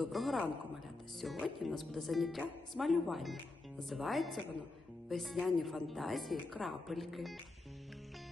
Доброго ранку, малята! Сьогодні у нас буде заняття з малювання. Називається воно Весняні фантазії крапельки.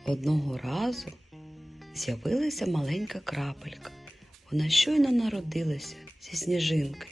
Одного разу з'явилася маленька крапелька. Вона щойно народилася зі сніжинки,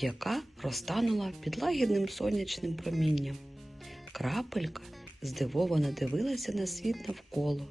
яка розтанула під лагідним сонячним промінням. Крапелька здивовано дивилася на світ навколо.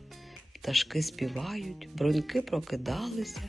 Пташки співають, бруньки прокидалися,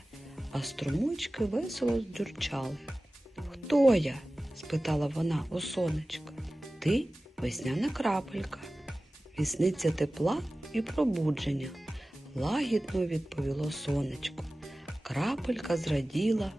а струмочки весело здюрчали. Хто я? спитала вона у сонечка. Ти весняна крапелька, вісниця тепла і пробудження, лагідно відповіло сонечко. Крапелька зраділа.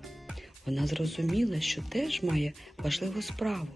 Вона зрозуміла, що теж має важливу справу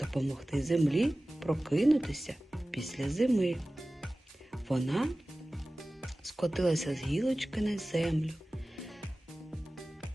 допомогти землі прокинутися після зими. Вона скотилася з гілочки на землю,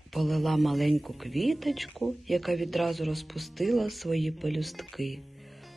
полила маленьку квіточку, яка відразу розпустила свої пелюстки.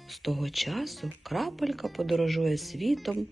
З того часу крапелька подорожує світом,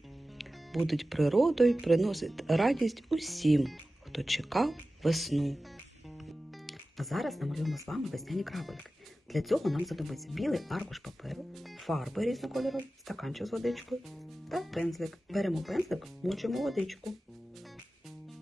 будить природою, приносить радість усім, хто чекав весну. А зараз намалюємо з вами весняні крапельки. Для цього нам знадобиться білий аркуш паперу, фарби різнокольорові, стаканчик з водичкою та пензлик. Беремо пензлик, мочимо водичку.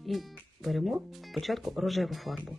І беремо спочатку рожеву фарбу.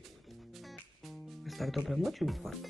Ось так добре мочимо фарбу.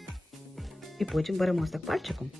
І потім беремо ось так пальчиком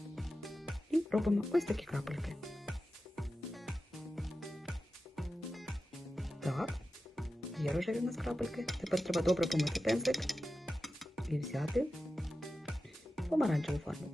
і робимо ось такі крапельки. Так, є рожеві у нас крапельки. Тепер треба добре помити пензлик і взяти помаранчеву фарбу.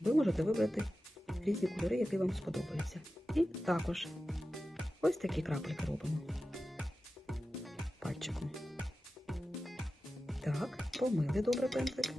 Ви можете вибрати різні кольори, які вам сподобаються. І також ось такі крапельки робимо пальчиком. Так, помили добре пензлик.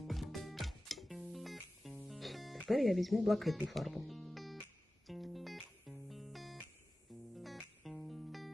Тепер я візьму блакитну фарбу.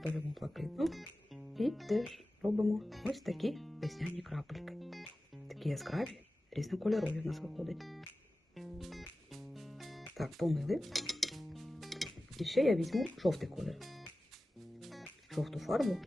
Беремо блакитну і теж робимо ось такі весняні крапельки. Такі яскраві, різнокольорові в нас виходять. Так, помили. І ще я візьму жовтий колір. Жовту фарбу.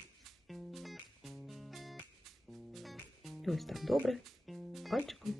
І ось так добре. Пальчиком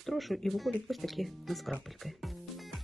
струшую і виходять ось такі у нас крапельки.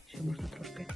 Ще можна трошки.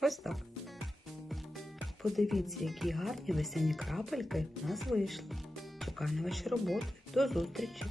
Ось так. Подивіться, які гарні весняні крапельки в нас вийшли. Чекаю на ваші роботи. До зустрічі!